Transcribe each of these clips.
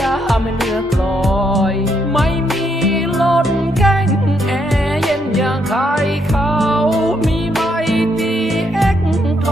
ดาไม่เลือกลอย ไม่มีลดแก้งแอร์เย็นอย่างใครเขามีไม่ตีเอ็กโท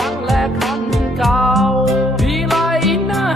ดังและคันเก่าพีไรหน้า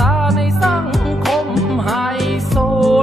ตาในสังคมไฮโซ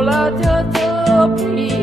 และเจอเจอพี่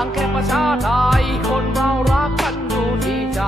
างแค่ประชาไทยคนเรารักกันอยู่ที่ใจ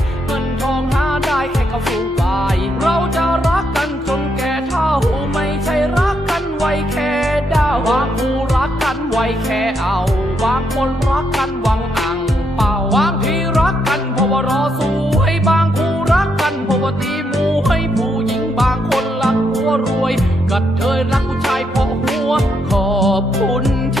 เงินทองหาได้แค่เข้าสู่กาย เราจะรักกันจนแก่เท่าไม่ใช่รักกันไว้แค่ดาวบางคู่รักกันไว้แค่เอาบางคนรักกันหวังอ่างเป่าบางที่รักกันเพราะว่ารอสู้ให้บางคู่รักกันเพราะว่าตีมูให้ผู้หญิงบางคนรักหัวรวยกัดเธอรักผู้ชายเพราะหัวขอบคุณเธ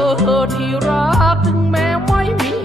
อที่รัก ถึง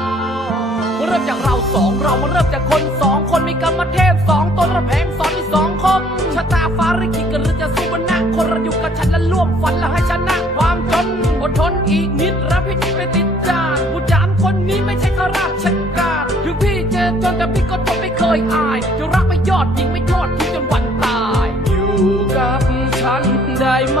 มาเริ่มจากคนสองคนมีกรรมเทพสองตนระแพงสอนที่สองคมชะตาฟ้าริขิตกันหรือจะสู้บนหน้าคนระอยู่กับฉันและร่วมฝันและให้ชนะความจนอดทนอีกนิดรับพี่จิตไปติดจานผู้จานคนนี้ไม่ใช่ข้าราชการถึงพี่เจอจนแต่พี่ก็ทนไม่เคยอายจะรักไม่ยอดยิงไม่ทอดทิ้งจนวันตาย อยู่กับฉันได้ไหม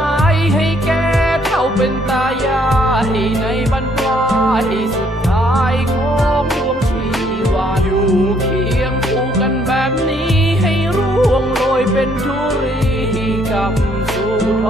ำสู่ธ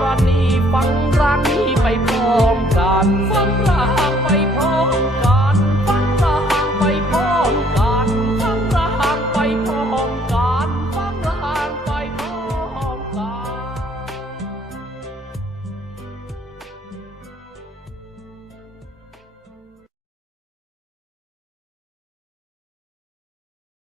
รณีฟังรางนี้ไปพร้อมกัน